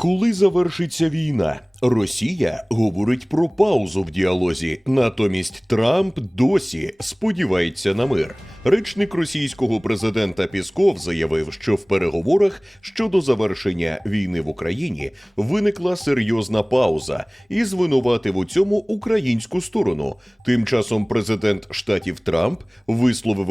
Коли завершиться війна? Росія говорить про паузу в діалозі. Натомість Трамп досі сподівається на мир. Речник російського президента Пісков заявив, що в переговорах щодо завершення війни в Україні виникла серйозна пауза і звинуватив у цьому українську сторону. Тим часом президент штатів Трамп висловив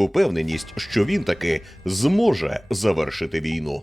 упевненість, що він таки зможе завершити війну.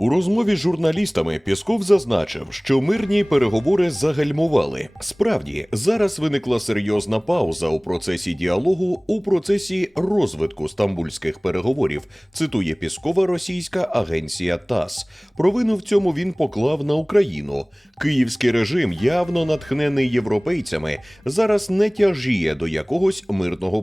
У розмові з журналістами Пісков зазначив, що мирні переговори загальмували. Справді, зараз виникла серйозна пауза у процесі діалогу у процесі розвитку стамбульських переговорів. Цитує Піскова російська агенція ТАСС. Провину в цьому він поклав на Україну. Київський режим, явно натхнений європейцями, зараз не тяжіє до якогось мирного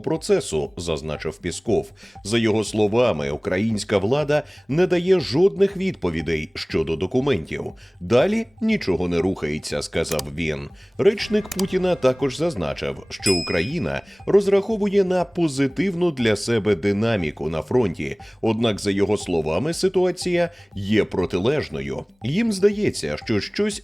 процесу, зазначив Пісков. За його словами, українська влада не дає жодних відповідей щодо документів. Далі нічого не рухається, сказав він. Речник Путіна також зазначив, що Україна розраховує на позитивну для себе динаміку на фронті. Однак, за його словами, ситуація є протилежною. Їм здається, що щось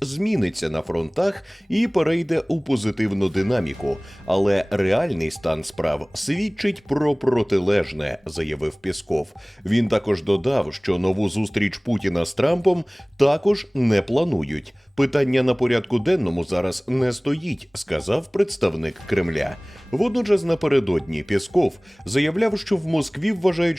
зміниться на фронтах і перейде у позитивну динаміку. Але реальний стан справ свідчить про протилежне, заявив Пісков. Він також додав, що нову зустріч Путіна з Трампом також не планують. Питання на порядку денному зараз не стоїть, сказав представник Кремля. Водночас напередодні Пісков заявляв, що в Москві вважають,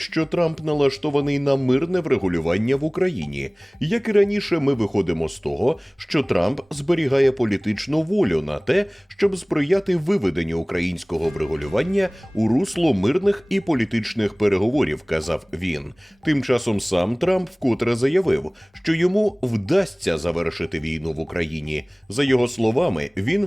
що Трамп налаштований на мирне врегулювання в Україні. Як і раніше, ми виходимо з того, що Трамп зберігає політичну волю на те, щоб сприяти виведенню українського врегулювання у русло мирних і політичних переговорів, казав він. Тим часом сам Трамп вкотре заявив, що йому вдасться завершити війну в Україні. За його словами, він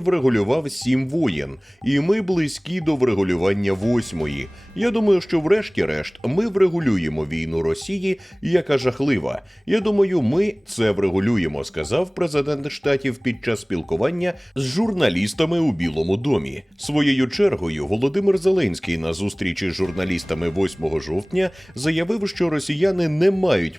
врегулював сім воєн, і ми близькі до врегулювання восьмої. Я думаю, що врешті-решт ми врегулюємо війну Росії, яка жахлива. Я думаю, ми це врегулюємо, сказав президент штатів під час спілкування з журналістами у Білому домі. Своєю чергою Володимир Зеленський на зустрічі з журналістами 8 жовтня заявив, що росіяни не мають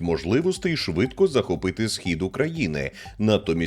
можливостей швидко захопити схід України,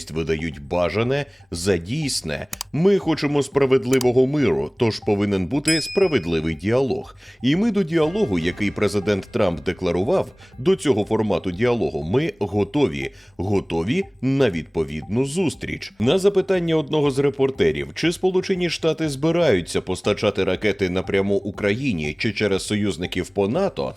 натомість видають бажане за дійсне. Ми хочемо справедливого миру, тож повинен бути справедливий діалог. І ми до діалогу, який президент Трамп декларував, до цього формату діалогу ми готові, готові на відповідну зустріч. На запитання одного з репортерів, чи Сполучені Штати збираються постачати ракети напряму Україні чи через союзників по НАТО,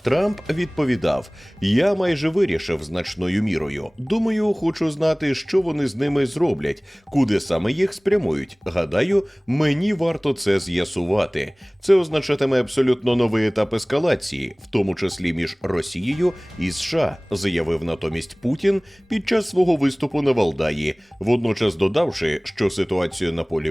Трамп відповідав: Я майже вирішив значною мірою. Думаю, хочу знати, що вони з ними зроблять, куди саме їх спрямують. Гадаю, мені варто це з'ясувати. Це означатиме абсолютно новий етап ескалації, в тому числі між Росією і США, заявив натомість Путін під час свого виступу на Валдаї, водночас додавши, що ситуацію на полі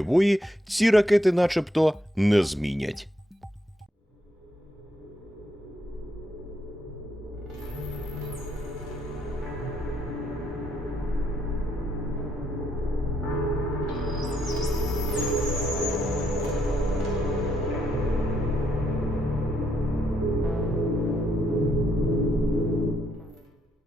бої ці ракети, начебто, не змінять.